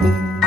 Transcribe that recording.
Thank you.